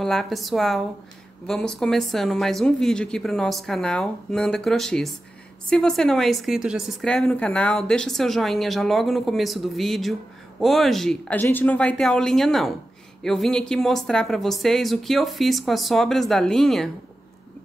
Olá pessoal, vamos começando mais um vídeo aqui para o nosso canal Nanda Crochês. Se você não é inscrito, já se inscreve no canal, deixa seu joinha já logo no começo do vídeo. Hoje a gente não vai ter aulinha não, eu vim aqui mostrar para vocês o que eu fiz com as sobras da linha,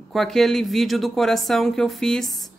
com aquele vídeo do coração que eu fiz,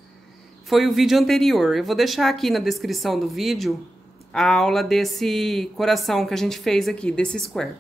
foi o vídeo anterior. Eu vou deixar aqui na descrição do vídeo a aula desse coração que a gente fez aqui, desse square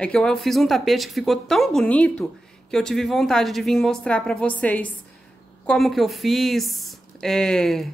é que eu, fiz um tapete que ficou tão bonito que eu tive vontade de vir mostrar para vocês como que eu fiz. É,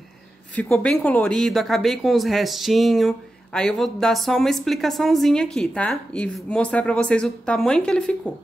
ficou bem colorido, acabei com os restinhos. Aí eu vou dar só uma explicaçãozinha aqui, tá? E mostrar para vocês o tamanho que ele ficou.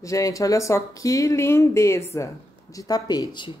Gente, olha só que lindeza de tapete.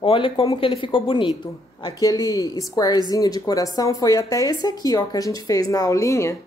Olha como que ele ficou bonito. Aquele squarezinho de coração foi até esse aqui, ó, que a gente fez na aulinha.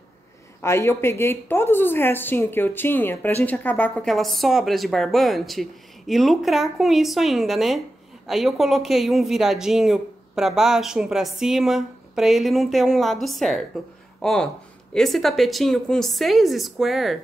Aí eu peguei todos os restinhos que eu tinha pra gente acabar com aquelas sobras de barbante e lucrar com isso ainda, né? Aí eu coloquei um viradinho pra baixo, um pra cima, pra ele não ter um lado certo. Ó, esse tapetinho com seis square,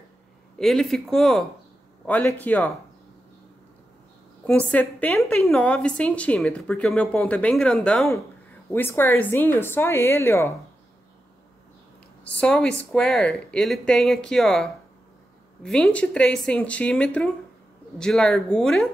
ele ficou, olha aqui, ó, com 79 centímetros, porque o meu ponto é bem grandão, o squarezinho, só ele, ó, só o square, ele tem aqui, ó, 23 centímetros de largura.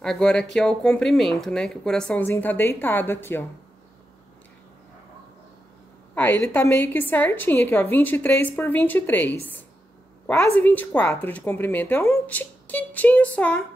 Agora aqui, ó, o comprimento, né? Que o coraçãozinho tá deitado aqui, ó. Ah, ele tá meio que certinho aqui, ó, 23 por 23. Quase 24 de comprimento. É um tiquitinho só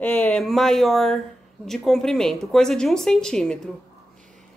é, maior de comprimento, coisa de um centímetro.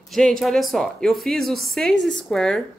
Gente, olha só, eu fiz o 6 square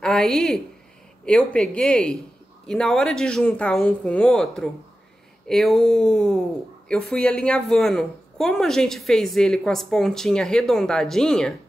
Aí eu peguei e na hora de juntar um com o outro, eu, eu fui alinhavando. Como a gente fez ele com as pontinhas arredondadinha,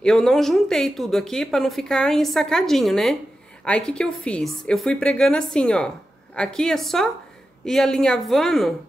eu não juntei tudo aqui para não ficar ensacadinho, né? Aí o que, que eu fiz? Eu fui pregando assim, ó. Aqui é só ir alinhavando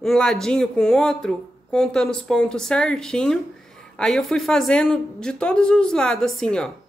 um ladinho com o outro, contando os pontos certinho. Aí eu fui fazendo de todos os lados assim, ó.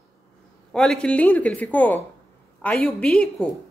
Olha que lindo que ele ficou. Aí o bico,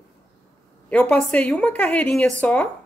eu passei uma carreirinha só,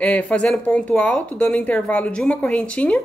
é, fazendo ponto alto, dando intervalo de uma correntinha,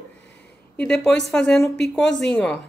e depois fazendo picôzinho, ó.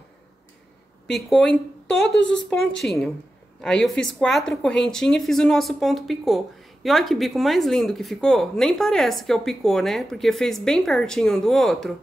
Picou em todos os pontinhos. Aí eu fiz quatro correntinhas e fiz o nosso ponto picô. E olha que bico mais lindo que ficou. Nem parece que é o picô, né? Porque fez bem pertinho um do outro.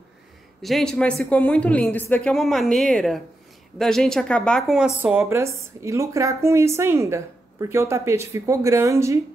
Gente, mas ficou muito lindo. Isso daqui é uma maneira da gente acabar com as sobras e lucrar com isso ainda. Porque o tapete ficou grande,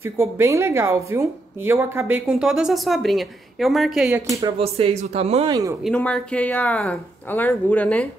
ficou bem legal, viu? E eu acabei com todas as sobrinhas. Eu marquei aqui pra vocês o tamanho e não marquei a, a largura, né?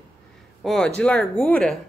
Ó, de largura,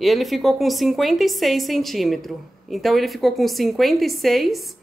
ele ficou com 56 centímetros. Então, ele ficou com 56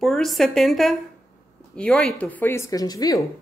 por 78, foi isso que a gente viu?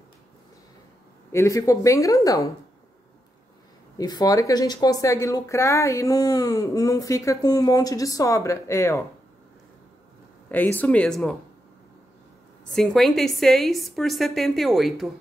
Ele ficou bem grandão. E fora que a gente consegue lucrar e não, não fica com um monte de sobra. É, ó. É isso mesmo, ó. 56 por 78.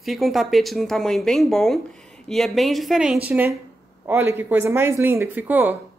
Fica um tapete de um tamanho bem bom e é bem diferente, né? Olha que coisa mais linda que ficou.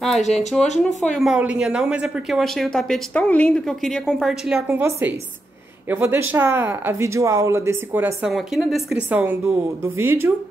Ah, gente, hoje não foi uma aulinha não, mas é porque eu achei o tapete tão lindo que eu queria compartilhar com vocês. Eu vou deixar a videoaula desse coração aqui na descrição do, do vídeo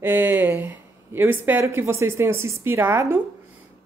é, eu espero que vocês tenham se inspirado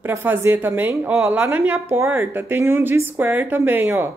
para fazer também. Ó, lá na minha porta tem um de square também, ó.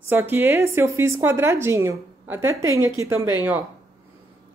Só que esse eu fiz quadradinho. Até tem aqui também, ó.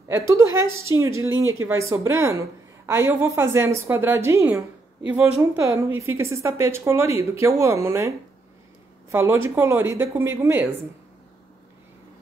É tudo restinho de linha que vai sobrando. Aí eu vou fazendo os quadradinhos e vou juntando. E fica esse tapete colorido, que eu amo, né? Falou de colorida comigo mesmo.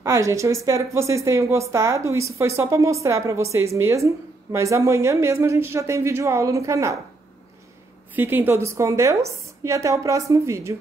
Ah, gente, eu espero que vocês tenham gostado. Isso foi só para mostrar para vocês mesmo. Mas amanhã mesmo a gente já tem vídeo aula no canal. Fiquem todos com Deus e até o próximo vídeo.